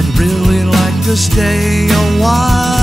I'd really like to stay a while.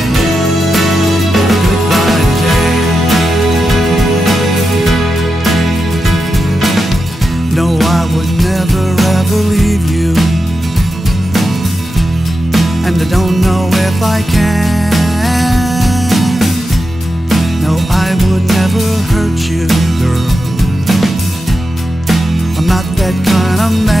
man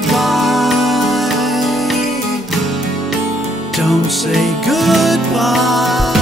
goodbye. Don't say goodbye.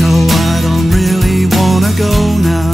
No, I don't really want to go now.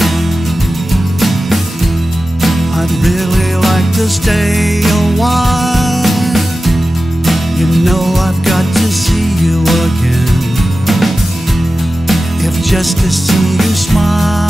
I'd really like to stay a while. You know, I've got to see you again. If just to see you smile.